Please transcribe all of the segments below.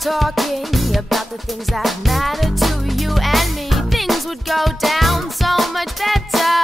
talking about the things that matter to you and me. Things would go down so much better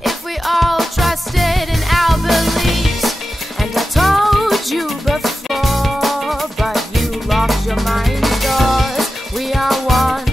if we all trusted in our beliefs. And I told you before, but you locked your mind doors. We are one,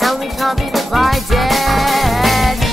and we can't be divided.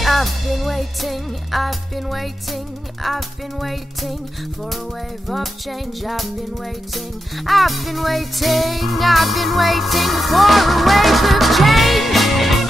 I've been waiting, I've been waiting, I've been waiting for a wave of change. I've been waiting, I've been waiting, I've been waiting for a wave of change.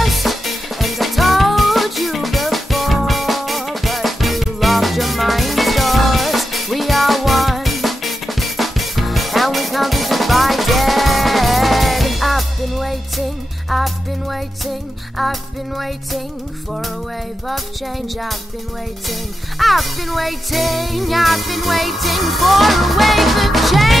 I've been waiting for a wave of change. I've been waiting, I've been waiting, I've been waiting for a wave of change.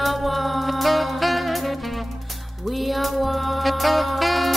Are one. We are one.